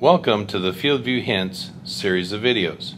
Welcome to the FIELDVUE Hints series of videos.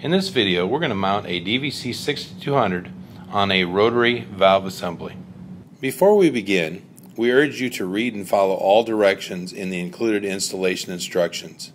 In this video we're going to mount a DVC 6200 on a rotary valve assembly. Before we begin, we urge you to read and follow all directions in the included installation instructions.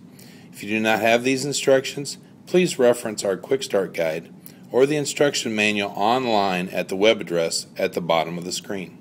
If you do not have these instructions, please reference our Quick Start Guide or the instruction manual online at the web address at the bottom of the screen.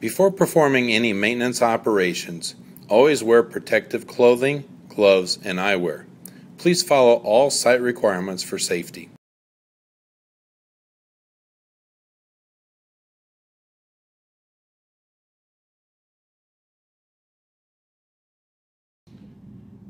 Before performing any maintenance operations, always wear protective clothing, gloves, and eyewear. Please follow all site requirements for safety.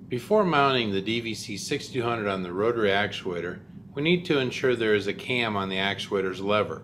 Before mounting the DVC 6200 on the rotary actuator, we need to ensure there is a cam on the actuator's lever.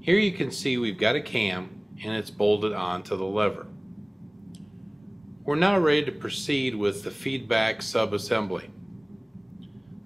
Here you can see we've got a cam and it's bolted onto the lever. We're now ready to proceed with the feedback subassembly.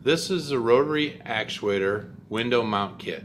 This is the rotary actuator window mount kit.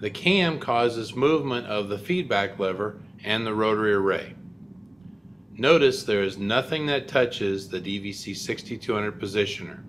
The cam causes movement of the feedback lever and the rotary array. Notice there is nothing that touches the DVC 6200 positioner.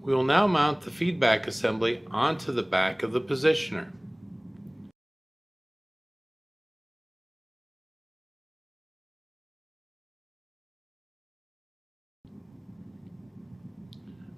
We will now mount the feedback assembly onto the back of the positioner.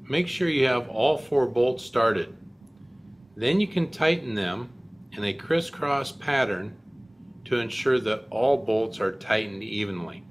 Make sure you have all four bolts started. Then you can tighten them in a crisscross pattern to ensure that all bolts are tightened evenly.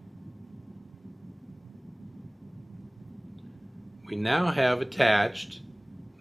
We now have attached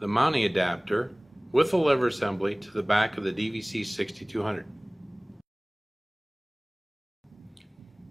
the mounting adapter with the lever assembly to the back of the DVC 6200.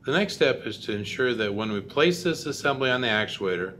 The next step is to ensure that when we place this assembly on the actuator,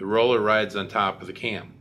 the roller rides on top of the cam.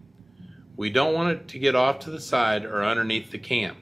We don't want it to get off to the side or underneath the cam.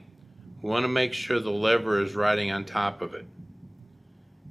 We want to make sure the lever is riding on top of it.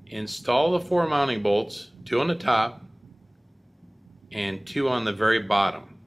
Install the four mounting bolts, two on the top and two on the very bottom.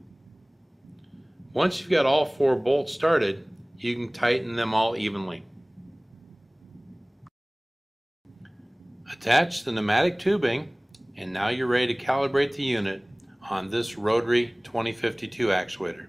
Once you've got all four bolts started, you can tighten them all evenly. Attach the pneumatic tubing and now you're ready to calibrate the unit on this rotary 2052 actuator.